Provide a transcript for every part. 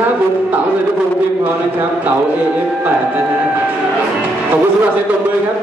ครับผมเต๋าเศรษฐพงศ์เพียงพรนะครับเต๋า AM8 นะฮะขอบคุณสำหรับเสียงตบมือครับ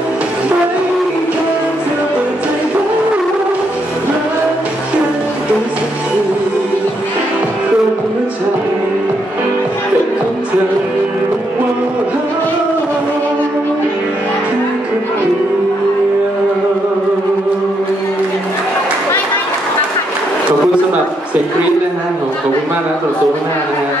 ขอบคุณมากนะสำหรับซข้ากหน้นะฮะ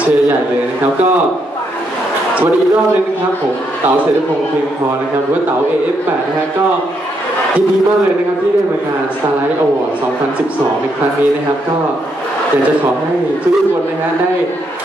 เชียร์ใหญ่เลยนะครับก็สวัสดีรอบนึงนะครับผมเต๋าเสรีพงษ์เพียงพอนะครับหรือว่าเต๋า AF8 นะฮะก็ยินดีมากเลยนะครับที่ได้มางาน Starlight Award 2012 ในครั้งนี้นะครับ ก็อยากจะขอให้ทุกคนนะฮะได้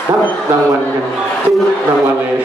รับรางวัลกันทุกรางวัลเลย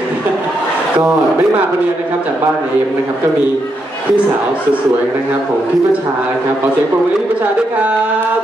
ก็ไม่มาคนเดียวนะครับจากบ้านเอมนะครับ ก็มีพี่สาวสวยๆนะครับ ผมพี่ประชานะครับขอเสียงปรบมือให้พี่ประชาด้วยครับ